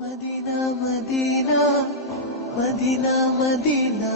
Medina Medina Medina Medina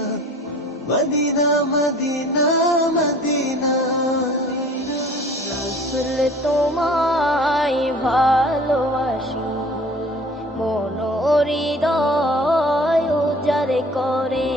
Medina Medina Medina. তোমায় ভালোবাসি মনোরিদয় উজার করে,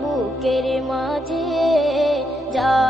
বুকের মাঝে যা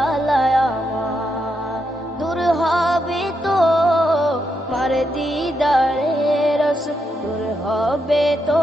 হবে তো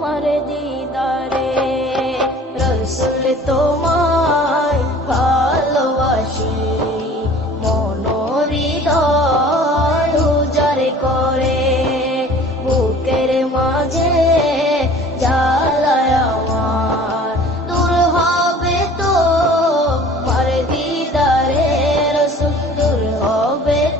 মর দিন।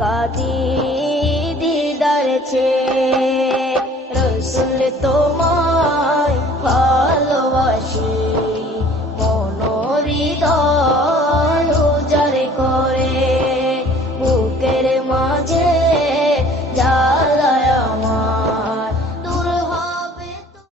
কাদি দিদার ছে রসুল তোমার